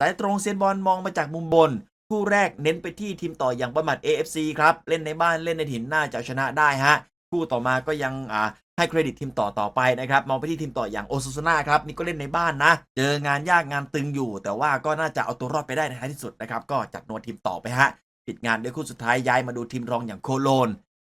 สายตรงเซียนบอลมองมาจากมุมบน คู่แรกเน้นไปที่ทีมต่ออย่างประมาท AFC ครับ เล่นในบ้านเล่นในถิ่นน่าจะชนะได้ฮะ คู่ต่อมาก็ยังอ่าให้เครดิตทีมต่อต่อไปนะครับ มองไปที่ทีมต่ออย่างโอซูซนาครับนี่ก็เล่นในบ้านนะ เจองานยากงานตึงอยู่ แต่ว่าก็น่าจะเอาตัวรอดไปได้ในท้ายที่สุดนะครับก็จัดโนทีมต่อไปฮะปิดงานด้วยคู่สุดท้ายย้ายมาดูทีมรองอย่างโคโลน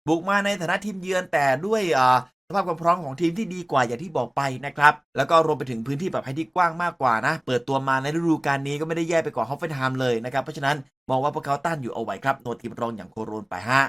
บุกมาในฐานะทีมเยือนแต่ด้วยอ่า สภาพความพร้อมของทีมที่ดีกว่าอย่างที่บอกไปนะครับ แล้วก็รวมไปถึงพื้นที่แบบให้ที่กว้างมากกว่านะ เปิดตัวมาในฤดูกาลนี้ก็ไม่ได้แย่ไปกว่าฮอฟเฟนไฮม์เลยนะครับ เพราะฉะนั้นมองว่าพวกเขาต้านอยู่เอาไว้ครับโนทีมรองอย่างโคโรนไปฮะ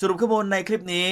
สรุปข้อมูลในคลิปนี้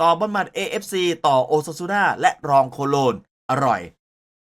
ต่อบอลมัด AFC ต่อโอซาซูนาและรองโคโลนอร่อย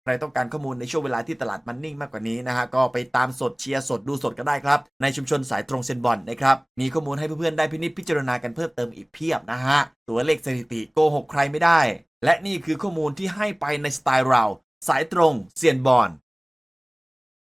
ใครต้องการข้อมูลในช่วงเวลาที่ตลาดมันนิ่งมากกว่านี้นะฮะก็ไปตามสดเชียร์สดดูสดก็ได้ครับ ในชุมชนสายตรงเซนบอลนะครับมีข้อมูลให้เพื่อนๆได้พินิจพิจารณากันเพิ่มเติมอีกเพียบนะฮะตัวเลขสถิติโกหกใครไม่ได้ และนี่คือข้อมูลที่ให้ไปในสไตล์เรา สายตรงเซียนบอล